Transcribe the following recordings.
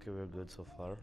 Okay, we're good so far.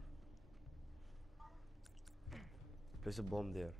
Place a bomb there.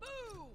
Boom!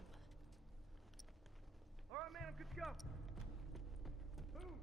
All right, man, I'm good to go. Boom.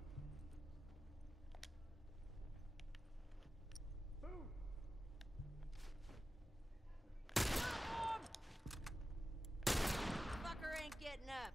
Boom. Fucker ain't getting up.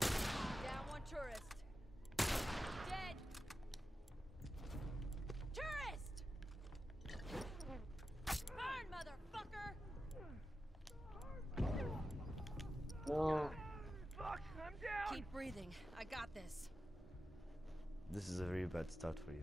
Down one tourist. Dead. Tourist! Burn, motherfucker! No. Fuck, I'm down. Keep breathing. I got this. This is a very bad start for you.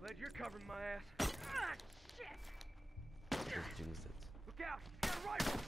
Glad you're covering my ass. Ah, shit. Just jinxed it. Look out. He's got a rifle.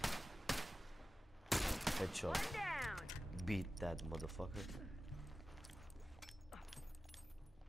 Headshot. One down. Beat that motherfucker.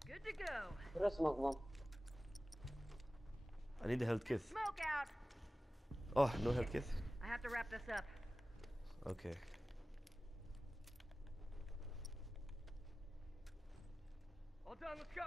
Good to go. Throw a smoke bomb. I need a health kit. Smoke out. Oh, no health kit. I have to wrap this up. Okay. All done. Let's go.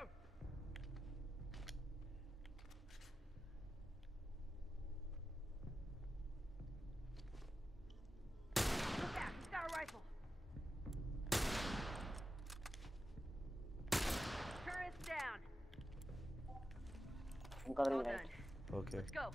Look out. He's got a rifle. Turret's down. I'm covering All right. done. Okay. Let's go.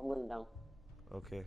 I'm going down. Okay.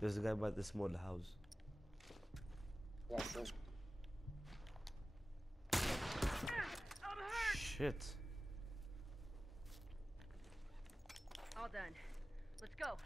There's a guy by the small house. Yeah, see. I'm hurt. Shit. All done. Let's go.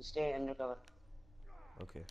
Stay under cover. Okay.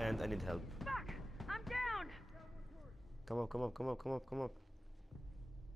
And I need help. Fuck! I'm down! Come up, come up, come up, come up, come up.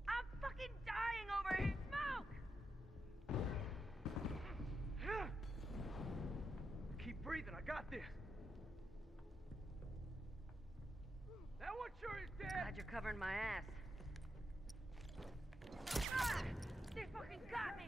I'm fucking dying over here! Smoke! Keep breathing. I got this. That one sure is dead. Glad you're covering my ass. Ah! They fucking got me!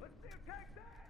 Let's see him take that.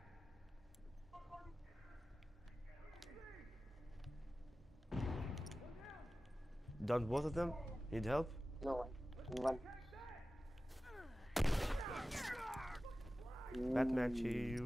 Done both of them? Need help? No one. One. Batman chief.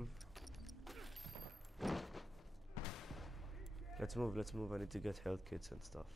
Let's move, let's move. I need to get health kits and stuff.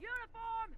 Uniform!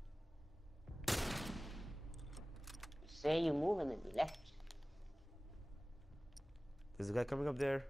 Say you move and then you left. There's a guy coming up there.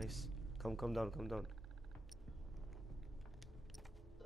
Nice. Come, come down, come down.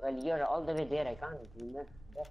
Well, you're all the way there. I can't. You're not there.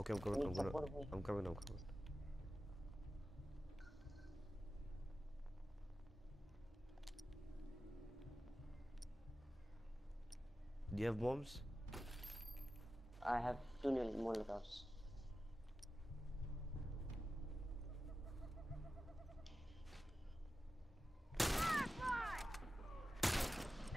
Okay, I'm coming, I'm gonna. I'm coming, I'm coming. Do you have bombs? I have two molotovs.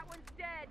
That one's dead.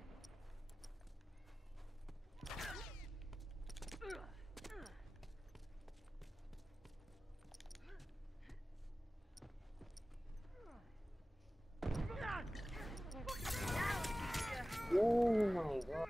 Oh my god.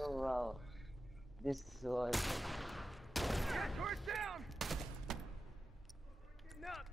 oh wow. This was. Turret down. Getting up.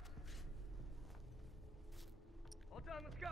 All done. Let's go.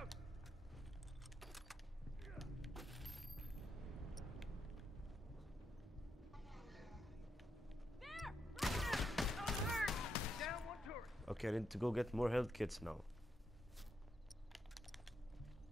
There! I'm hurt! Down one turret. Okay, I need to go get more health kits now.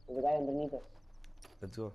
There's a guy underneath us. Let's go.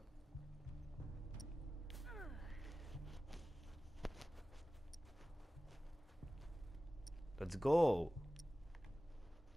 Let's go.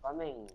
Coming.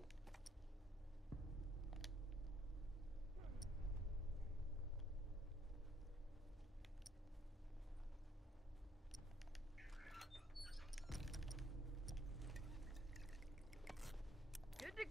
go.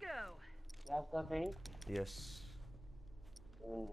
You have got? Yes. Mm.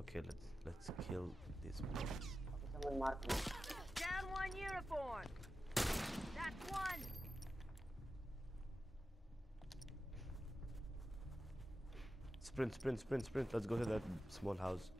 Okay, let's let's kill this. Okay, someone mark me. Down one uniform. That's one. Sprint, sprint, sprint, sprint. Let's go to that small house.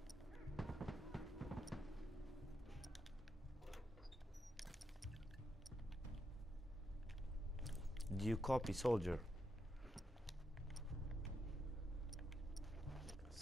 Do you copy, soldier?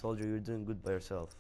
Soldier, you're doing good by yourself.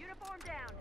Uniform down.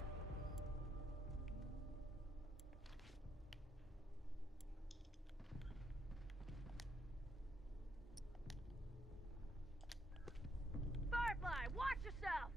Firefly, watch yourself.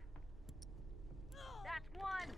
That's one.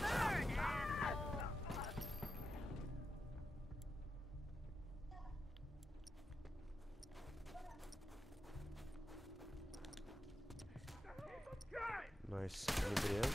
Burn, asshole. Okay. Nice. Anybody else?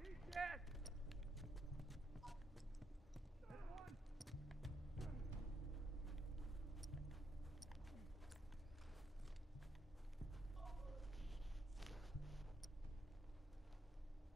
He's dead. That's one.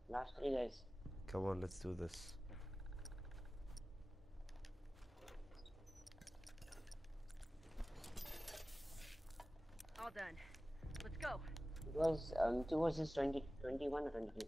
Last three guys. Come on, let's do this. All done. Let's go. It was um, two versus 20, 21 or 22.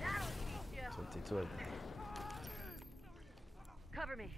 That'll teach ya. 22. Cover me.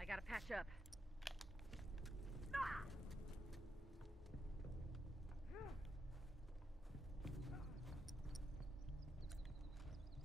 I gotta patch up.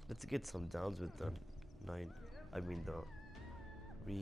Let's get some downs with the nine. I mean the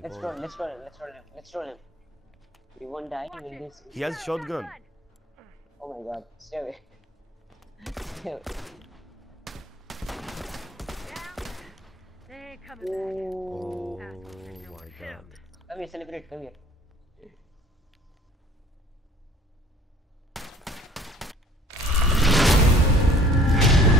Let's roll, let's roll him, let's roll him, let's roll him. He won't die, Watch we'll it. lose. He has a shotgun. Oh my god, stay away. Stay away. Down. They ain't coming back. Oh Assholes didn't know my what to do. god. Come here, celebrate, come here.